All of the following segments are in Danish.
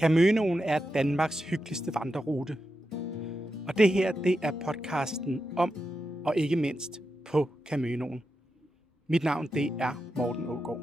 Caminoen er Danmarks hyggeligste vandrerute. Og det her, det er podcasten om, og ikke mindst på Caminoen. Mit navn, det er Morten Ågaard.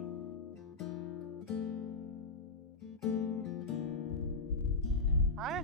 Hej.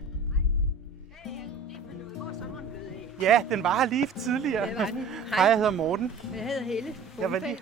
Ja, den var her lige tidligere. Det var den. Hej, Hej. jeg hedder Morten. Jeg hedder Helle Jeg var lige,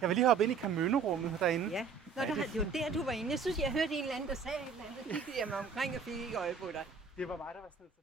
jeg vil lige hoppe ind i Camino-rummet derinde. Ja. Nå, der, det var der, du var inde. Jeg synes, jeg hørte en eller anden, der sagde et eller andet. Så kiggede jeg mig omkring og fik ikke øje på dig. Det var mig, der var sådan så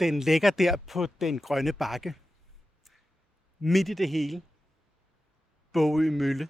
Den ligger der på den grønne bakke. Midt i det hele. Bogø Mølle.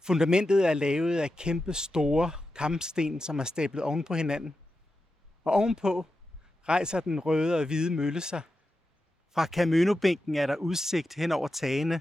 Fundamentet er lavet af kæmpe store kampsten, som er stablet oven på hinanden. Og ovenpå rejser den røde og hvide mølle sig. Fra Camino-bænken er der udsigt hen over tagene.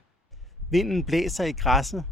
Vinden blæser i græsset.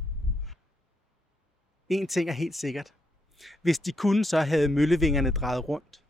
En ting er helt sikkert. Hvis de kunne, så havde møllevingerne drejet rundt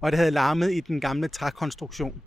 og det havde larmet i den gamle trækonstruktion.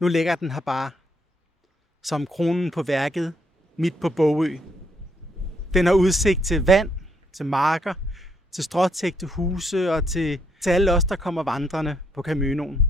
Nu ligger den her bare som kronen på værket midt på Bogø. Den har udsigt til vand, til marker, til stråtægte huse og til, til alle os, der kommer vandrende på Caminoen.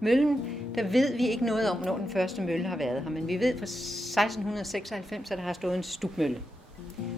Møllen, der ved vi ikke noget om, når den første mølle har været her. Men vi ved fra 1696, at der har stået en stukmølle.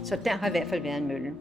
Så der har i hvert fald været en mølle.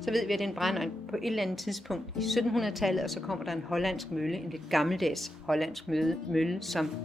Så ved vi, at den brænder på et eller andet tidspunkt i 1700-tallet, og så kommer der en hollandsk mølle, en lidt gammeldags hollandsk mølle, mølle som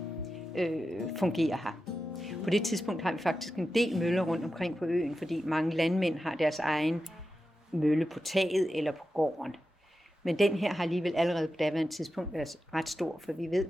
øh, fungerer her. På det tidspunkt har vi faktisk en del møller rundt omkring på øen, fordi mange landmænd har deres egen mølle på taget eller på gården. Men den her har alligevel allerede på daværende tidspunkt været ret stor, for vi ved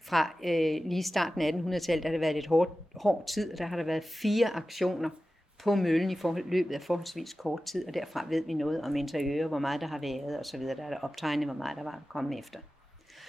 fra øh, lige starten af 1800-tallet, der har det været et hårdt, hård tid, og der har der været fire aktioner på møllen i forhold, løbet af forholdsvis kort tid, og derfra ved vi noget om interiører, hvor meget der har været, og så videre. Der er der optegnet, hvor meget der var kommet efter.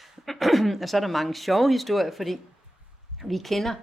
og så er der mange sjove historier, fordi vi kender,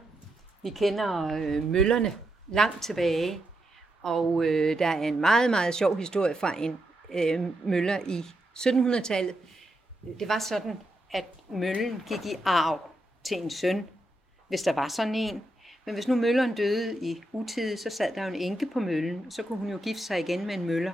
vi kender øh, møllerne langt tilbage, og øh, der er en meget, meget sjov historie fra en øh, møller i 1700-tallet. Det var sådan, at møllen gik i arv til en søn, hvis der var sådan en. Men hvis nu mølleren døde i utide, så sad der jo en enke på møllen, så kunne hun jo gifte sig igen med en møller,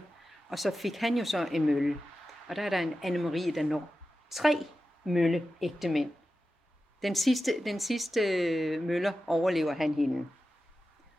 og så fik han jo så en mølle. Og der er der en Anne-Marie, der når tre mølle ægte mænd. Den sidste, den sidste møller overlever han hende.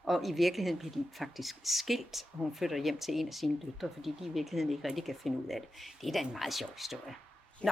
Og i virkeligheden bliver de faktisk skilt, og hun flytter hjem til en af sine døtre, fordi de i virkeligheden ikke rigtig kan finde ud af det. Det er da en meget sjov historie. Nå,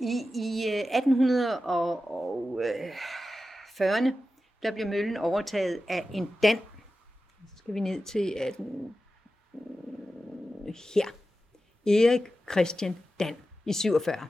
i, i øh, 1840'erne, der blev møllen overtaget af en dan. Så skal vi ned til 18... her. Erik Christian Dan i 47.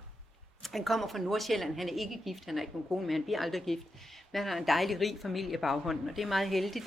Han kommer fra Nordsjælland, han er ikke gift, han har ikke nogen kone, men han bliver aldrig gift. Man har en dejlig rig familie baghånden, og det er meget heldigt.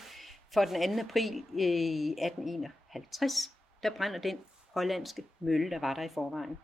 For den 2. april øh, i 1851, der brænder den hollandske mølle, der var der i forvejen.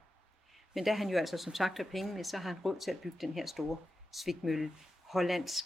Men da han jo altså som sagt har penge med, så har han råd til at bygge den her store svigmølle, hollandsk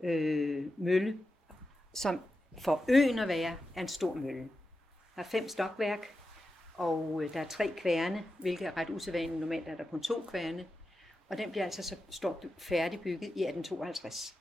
øh, mølle, som for øen at være er en stor mølle. Der er fem stokværk, og øh, der er tre kværne, hvilket er ret usædvanligt. Normalt er der kun to kværne, og den bliver altså så står færdigbygget i 1852.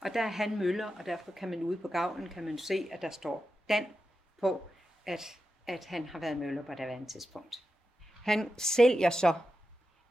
Og der er han møller, og derfor kan man ude på gavlen kan man se, at der står Dan på, at, at han har været møller på daværende tidspunkt. Han sælger så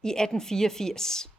i 1884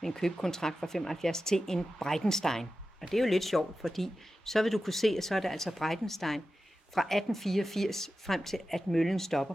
med en købekontrakt fra 75 til en Breitenstein. Og det er jo lidt sjovt, fordi så vil du kunne se, at så er det altså Breitenstein fra 1884 frem til, at møllen stopper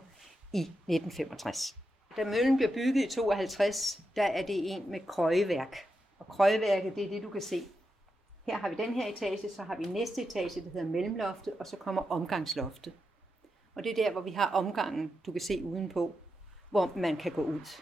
i 1965. Da møllen bliver bygget i 52, der er det en med krøjeværk. Og krøjeværket, det er det, du kan se. Her har vi den her etage, så har vi næste etage, der hedder mellemloftet, og så kommer omgangsloftet. Og det er der, hvor vi har omgangen, du kan se udenpå, hvor man kan gå ud.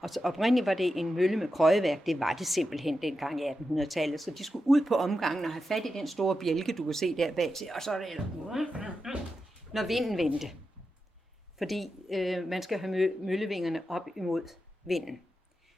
Og så oprindeligt var det en mølle med krøjeværk. Det var det simpelthen dengang i 1800-tallet. Så de skulle ud på omgangen og have fat i den store bjælke, du kan se der bag til. Og så er det når vinden vendte. Fordi øh, man skal have møllevingerne op imod vinden.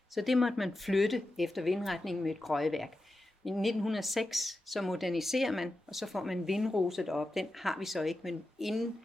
Så det måtte man flytte efter vindretningen med et krøjeværk. I 1906 så moderniserer man, og så får man vindrose op. Den har vi så ikke, men inde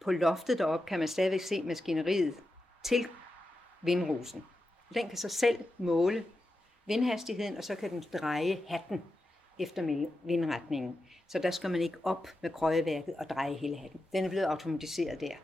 på loftet derop kan man stadigvæk se maskineriet til vindrosen. Den kan så selv måle vindhastigheden, og så kan den dreje hatten efter vindretningen. Så der skal man ikke op med krøjeværket og dreje hele hatten. Den er blevet automatiseret der.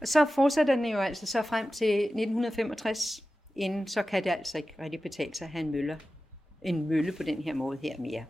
Og så fortsætter den jo altså så frem til 1965, inden så kan det altså ikke rigtig betale sig at have en mølle, en mølle på den her måde her mere.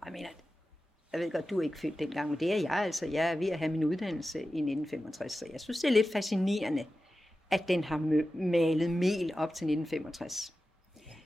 Og jeg mener, jeg ved godt, du er ikke født dengang, men det er jeg altså. Jeg er ved at have min uddannelse i 1965, så jeg synes, det er lidt fascinerende, at den har malet mel op til 1965.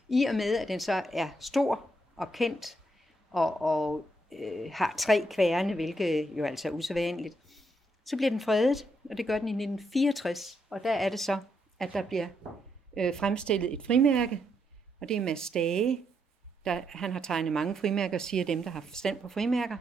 I og med, at den så er stor og kendt, og, og øh, har tre kværne, hvilket jo altså er usædvanligt, så bliver den fredet, og det gør den i 1964. Og der er det så, at der bliver øh, fremstillet et frimærke, og det er med Stage. Der, han har tegnet mange frimærker, siger dem, der har forstand på frimærker.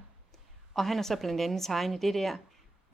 Og han har så blandt andet tegnet det der,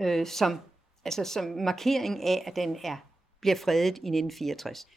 øh, som, altså som markering af, at den er, bliver fredet i 1964.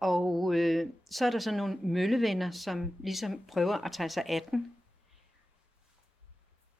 Og øh, så er der så nogle møllevenner, som ligesom prøver at tage sig af den.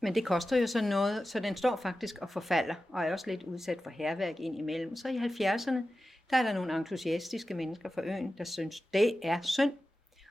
Men det koster jo så noget, så den står faktisk og forfalder, og er også lidt udsat for herværk ind imellem. Så i 70'erne, der er der nogle entusiastiske mennesker fra øen, der synes, det er synd,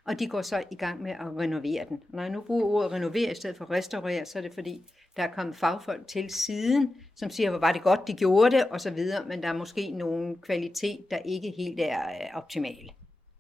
og de går så i gang med at renovere den. Når jeg nu bruger ordet renovere i stedet for restaurere, så er det fordi, der er kommet fagfolk til siden, som siger, hvor var det godt, de gjorde det, og så videre, men der er måske nogle kvalitet, der ikke helt er øh, optimal.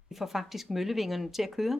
Vi får faktisk møllevingerne til at køre.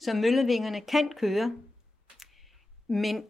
Så møllevingerne kan køre, men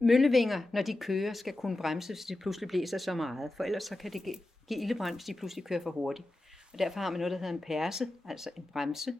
møllevinger, når de kører, skal kunne bremse, hvis det pludselig blæser så meget, for ellers så kan det give ildebrand, hvis de pludselig kører for hurtigt. Og derfor har man noget, der hedder en perse, altså en bremse,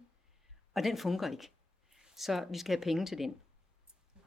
og den fungerer ikke. Så vi skal have penge til den.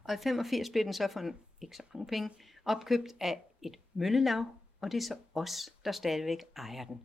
Og i 85 blev den så for en, ikke så mange penge opkøbt af et møllelav, og det er så os, der stadigvæk ejer den.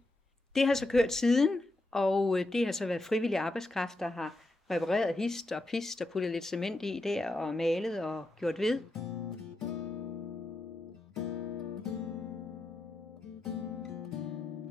Det har så kørt siden, og øh, det har så været frivillige arbejdskraft, der har repareret hist og pist og puttet lidt cement i der og malet og gjort ved.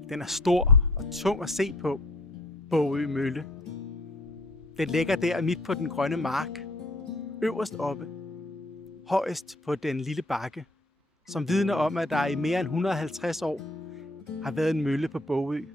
Den er stor og tung at se på, Bogø Mølle. Den ligger der midt på den grønne mark, øverst oppe, højst på den lille bakke, som vidner om, at der i mere end 150 år har været en mølle på Bogø.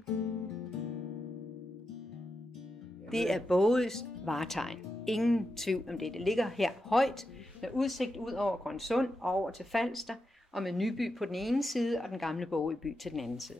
Det er Bogøs vartegn. Ingen tvivl om det. Det ligger her højt, med udsigt ud over Grønsund og over til Falster, og med Nyby på den ene side og den gamle Bogøby til den anden side.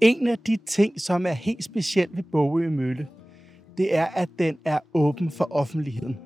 En af de ting, som er helt specielt ved Bogø Mølle, det er, at den er åben for offentligheden.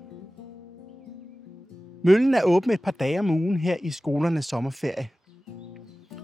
Møllen er åben et par dage om ugen her i skolernes sommerferie.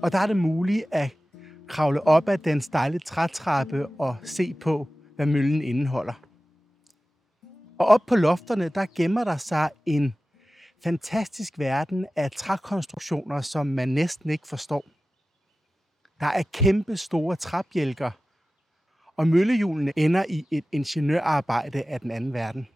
Og der er det muligt at kravle op ad den stejle trætrappe og se på, hvad møllen indeholder. Og op på lofterne, der gemmer der sig en fantastisk verden af trækonstruktioner, som man næsten ikke forstår. Der er kæmpe store træbjælker, og møllehjulene ender i et ingeniørarbejde af den anden verden.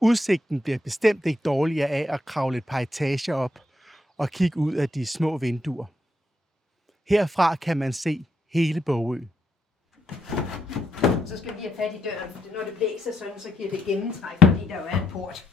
Udsigten bliver bestemt ikke dårligere af at kravle et par etager op og kigge ud af de små vinduer. Herfra kan man se hele Bogø. Så skal vi have fat i døren, for når det blæser sådan, så giver det gennemtræk, fordi der jo er en port.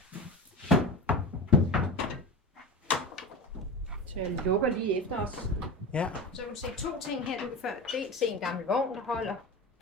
Så jeg lukker lige efter os. Ja. Så kan du se to ting her. Du kan før, dels se en gammel vogn, der holder.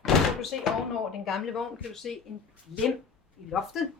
Så kan du se ovenover den gamle vogn, kan du se en lem i loftet.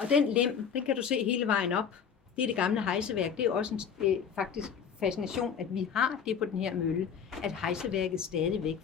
Og den lem, den kan du se hele vejen op. Det er det gamle hejseværk. Det er også en, er faktisk fascination, at vi har det på den her mølle, at hejseværket stadigvæk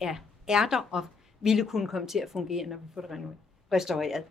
er, er der og ville kunne komme til at fungere, når vi får det restaureret.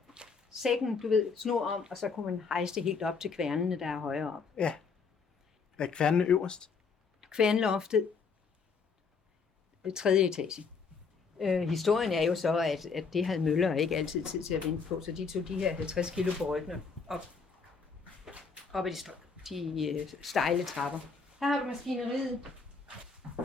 Sækken, du ved, snor om, og så kunne man hejse det helt op til kværnene, der er højere op. Ja. Er kværnene øverst? Kværnloftet, tredje etage. Øh, historien er jo så, at, at det havde Møller ikke altid tid til at vente på, så de tog de her 50 kilo på ryggen op, op ad de, de øh, stejle trapper. Her har du maskineriet.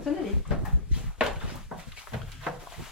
Sådan er det.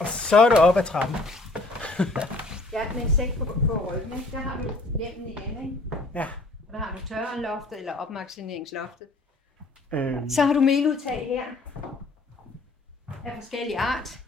Og så er det op ad trappen. ja, med en sæk på, på ryggen. Ikke? Der har du lemmen igen, ikke? Ja. Og der har du tørrenloftet eller opmagasineringsloftet. Øhm. Så har du meludtag her af forskellige art.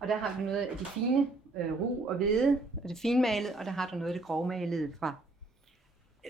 Og der har du noget af de fine øh, ru og hvede, og det finmalede, og der har du noget af det grovmalede fra.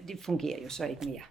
Det fungerer jo så ikke mere.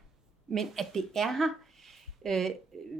Men at det er her, øh,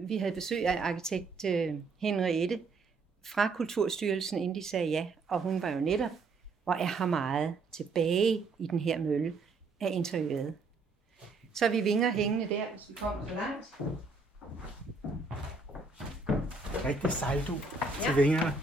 vi havde besøg af arkitekt øh, Henriette fra Kulturstyrelsen, inden de sagde ja, og hun var jo netop, hvor er her meget tilbage i den her mølle af interiøret. Så vi vinger hængende der, hvis vi kommer så langt. Rigtig sejldu Ja. til vingerne.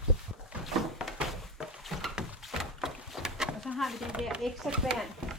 Og så har vi den der ekstra kværn,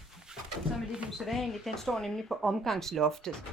som er lidt usædvanligt. Den står nemlig på omgangsloftet.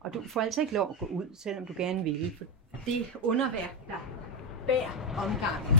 Og du får altså ikke lov at gå ud, selvom du gerne vil. For det underværk, der bærer omgangen,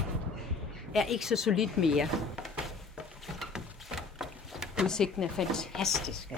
er ikke så solidt mere. Udsigten er fantastisk. Ja.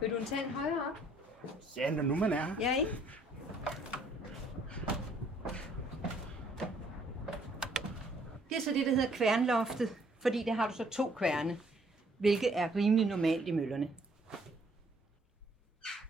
Vil du en tand højere op? Ja, når nu man er her. Ja, ikke? Det er så det, der hedder kværnloftet, fordi der har du så to kværne, hvilket er rimelig normalt i møllerne.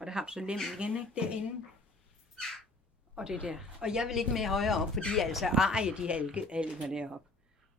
Og der har du så lem igen, ikke? Derinde. Og det der. Og jeg vil ikke med højere op, fordi altså arje de alge, alger deroppe.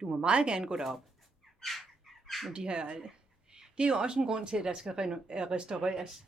Du må meget gerne gå derop. Men de her, det er jo også en grund til, at der skal øh, restaureres.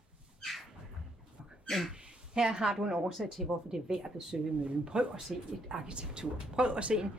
Men her har du en årsag til, hvorfor det er værd at besøge møllen. Prøv at se et arkitektur. Prøv at se en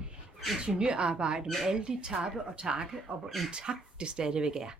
ingeniørarbejde med alle de tappe og takke, og hvor intakt det stadigvæk er.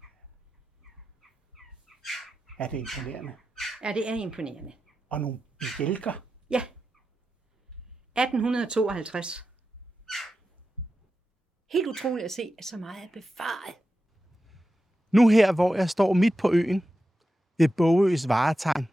Ja, det er imponerende. Ja, det er imponerende. Og nogle bjælker. Ja. 1852. Helt utroligt at se, at så meget er bevaret. Nu her, hvor jeg står midt på øen ved Bogøs varetegn,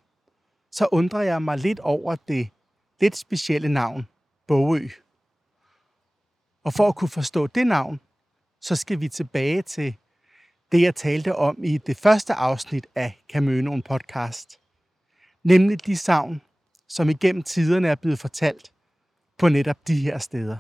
så undrer jeg mig lidt over det lidt specielle navn, Bogø. Og for at kunne forstå det navn, så skal vi tilbage til det, jeg talte om i det første afsnit af Camønoen podcast. Nemlig de savn, som igennem tiderne er blevet fortalt på netop de her steder.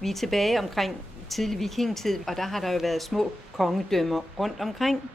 Vi er tilbage omkring tidlig vikingetid, og der har der jo været små kongedømmer rundt omkring.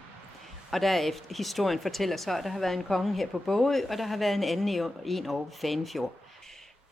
Og der er historien fortæller så, at der har været en konge her på Bogø, og der har været en anden i- en over Fanfjord. Fanefjord.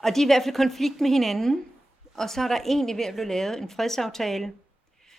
Og de er i hvert fald konflikt med hinanden, og så er der egentlig ved at blive lavet en fredsaftale.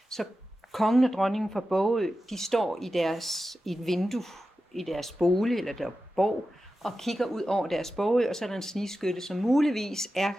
Så kongen og dronningen fra Bogø, de står i, deres, i et vindue i deres bolig, eller der borg, og kigger ud over deres Bogø, og så er der en snigskytte, som muligvis er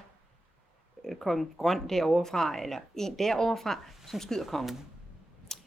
øh, kong Grøn deroverfra, eller en deroverfra, som skyder kongen.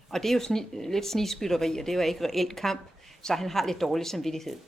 Og det er jo sni, øh, lidt snigskytteri, og det er jo ikke reelt kamp, så han har lidt dårlig samvittighed.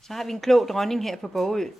Så har vi en klog dronning her på Bogø.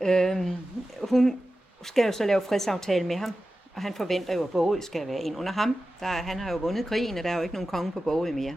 Øhm, hun skal jo så lave fredsaftale med ham, og han forventer jo, at Bogø skal være ind under ham. Der, han har jo vundet krigen, og der er jo ikke nogen konge på Bogø mere.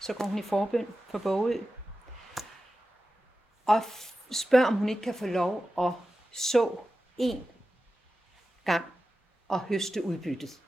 Så går hun i forbøn for Bogø, og spørger, om hun ikke kan få lov at så en gang og høste udbyttet.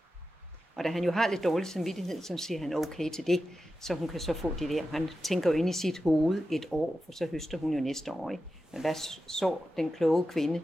Og da han jo har lidt dårlig samvittighed, så siger han okay til det, så hun kan så få det der. Han tænker jo ind i sit hoved et år, for så høster hun jo næste år. Ikke? Men hvad så den kloge kvinde?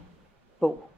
Bog.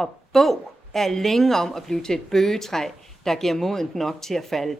Og bog er længe om at blive til et bøgetræ, der giver modent nok til at falde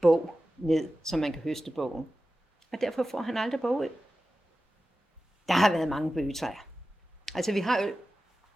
bog ned, så man kan høste bogen. Og derfor får han aldrig bog ud. Der har været mange bøgetræer. Altså vi har jo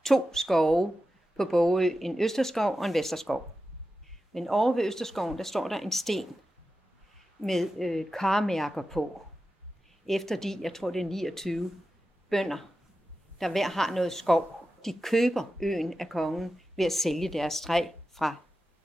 to skove på Bogø, en Østerskov og en Vesterskov. Men over ved Østerskoven, der står der en sten med øh, karmærker på. Efter de, jeg tror det er 29 bønder, der hver har noget skov. De køber øen af kongen ved at sælge deres træ fra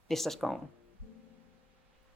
Vesterskoven.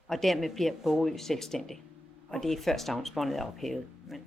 Og dermed bliver Bogø selvstændig. Og det er før stavnsbåndet er ophævet. Men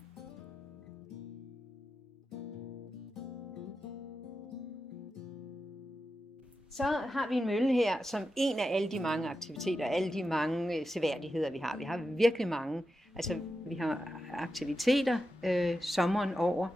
Så har vi en mølle her, som en af alle de mange aktiviteter, alle de mange øh, seværdigheder, vi har. Vi har virkelig mange. Altså, vi har aktiviteter øh, sommeren over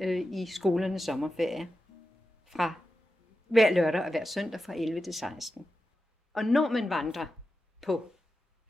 øh, i skolernes sommerferie fra hver lørdag og hver søndag fra 11 til 16. Og når man vandrer på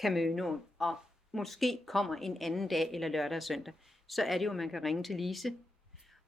Camønoen, og måske kommer en anden dag eller lørdag og søndag, så er det jo, at man kan ringe til Lise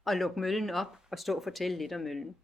og lukke møllen op og stå og fortælle lidt om møllen.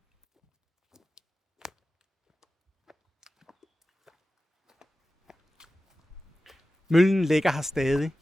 Møllen ligger her stadig,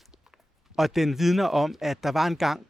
og den vidner om, at der var en gang,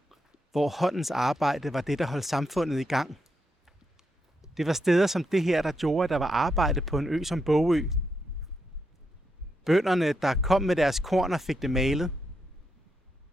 hvor håndens arbejde var det, der holdt samfundet i gang. Det var steder som det her, der gjorde, at der var arbejde på en ø som Bogø. Bønderne, der kom med deres korn og fik det malet.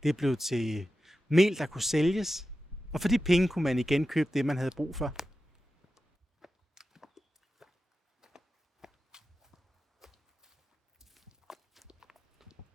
Det blev til mel, der kunne sælges, og for de penge kunne man igen købe det, man havde brug for.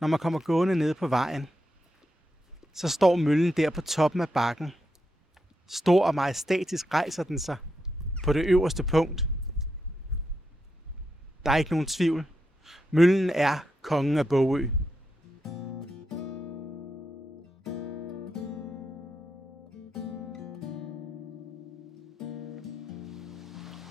Når man kommer gående ned på vejen, så står møllen der på toppen af bakken. Stor og majestatisk rejser den sig på det øverste punkt. Der er ikke nogen tvivl. Møllen er kongen af Bogø.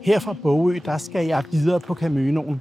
Her fra Bogø, der skal jeg videre på Caminoen.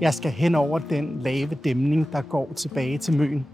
Jeg skal hen over den lave dæmning, der går tilbage til Møn.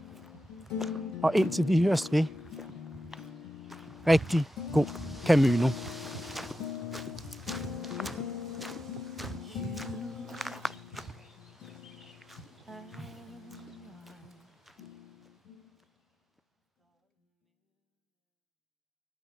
Og indtil vi høres ved, rigtig god Camino.